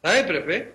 Θα έπρεπε,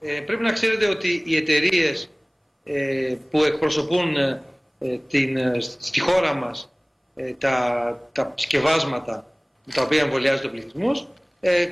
ε, πρέπει να ξέρετε ότι οι εταιρείες ε, που εκπροσωπούν ε, την, στη χώρα μας τα, τα σκευάσματα τα οποία εμβολιάζεται ο πληθυσμός,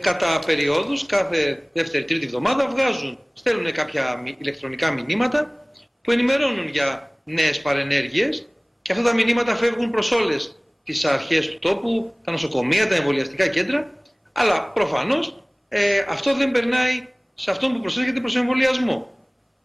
κατά περιόδους, κάθε δεύτερη-τρίτη εβδομάδα βγάζουν, στέλνουν κάποια ηλεκτρονικά μηνύματα που ενημερώνουν για νέες παρενέργειες και αυτά τα μηνύματα φεύγουν προς όλες τις αρχές του τόπου, τα νοσοκομεία, τα εμβολιαστικά κέντρα, αλλά προφανώς ε, αυτό δεν περνάει σε αυτόν που προσέρχεται προς εμβολιασμό.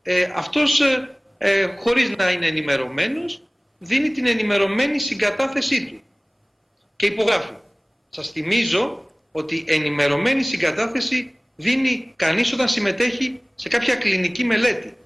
Ε, αυτός, ε, ε, χωρίς να είναι ενημερωμένος, δίνει την ενημερωμένη συγκατάθεσή του και υπογράφει. Σας θυμίζω ότι ενημερωμένη συγκατάθεση δίνει κανείς όταν συμμετέχει σε κάποια κλινική μελέτη.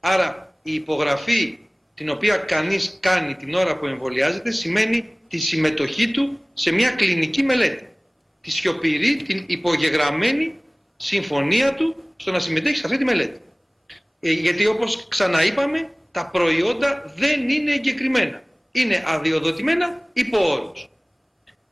Άρα η υπογραφή την οποία κανείς κάνει την ώρα που εμβολιάζεται σημαίνει τη συμμετοχή του σε μια κλινική μελέτη. Τη σιωπηρή, την υπογεγραμμένη συμφωνία του στο να συμμετέχει σε αυτή τη μελέτη. Ε, γιατί όπως ξαναείπαμε, τα προϊόντα δεν είναι εγκεκριμένα. Είναι αδειοδοτημένα υπό όρους.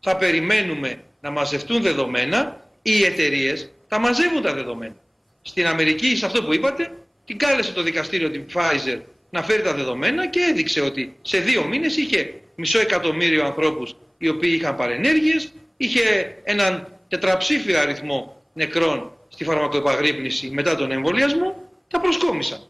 Θα περιμένουμε να μαζευτούν δεδομένα, οι εταιρείες θα μαζεύουν τα δεδομένα. Στην Αμερική, σε αυτό που είπατε, την κάλεσε το δικαστήριο την Pfizer να φέρει τα δεδομένα και έδειξε ότι σε δύο μήνες είχε μισό εκατομμύριο ανθρώπους οι οποίοι είχαν παρενέργειες, είχε έναν τετραψήφιο αριθμό νεκρών στη φαρμακοεπαγρύπνηση μετά τον εμβολιασμό, τα προσκόμισαν.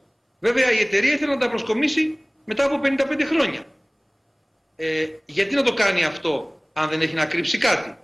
Βέβαια η εταιρεία ήθελε να τα προσκομίσει μετά από 55 χρόνια. Ε, γιατί να το κάνει αυτό αν δεν έχει να κρύψει κάτι;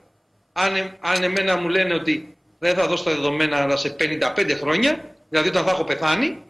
Αν, ε, αν εμένα μου λένε ότι δεν θα δώσω τα δεδομένα αλλά σε 55 χρόνια, δηλαδή όταν θα έχω πεθάνει,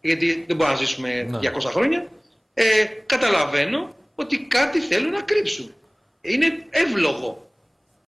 γιατί δεν μπορούμε να ζήσουμε 200 ναι. χρόνια, ε, καταλαβαίνω ότι κάτι θέλουν να κρύψουν. Είναι εύλογο